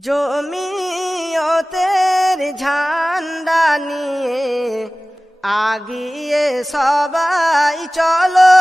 জমিয়তের ঝান্ডা নিয়ে আগিয়ে সবাই চলো।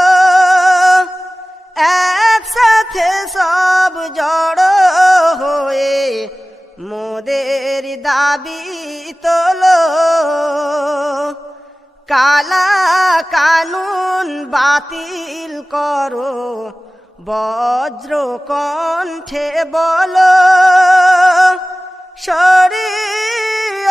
একসাথে সব জড়ো হয়ে মোদের দাবি তোলো। কালা কানুন বাতিল করো বজ্র কণ্ঠে বলো।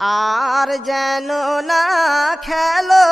আর যেন না খেলো।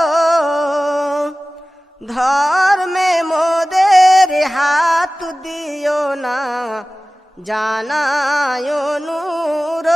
ধর্মে মোদের হাত দিও না, জানায় অনুরোধ।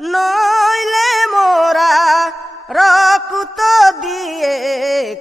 নইলে মোরা রক্ত দিয়ে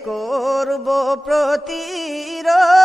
করব প্রতিরোধ।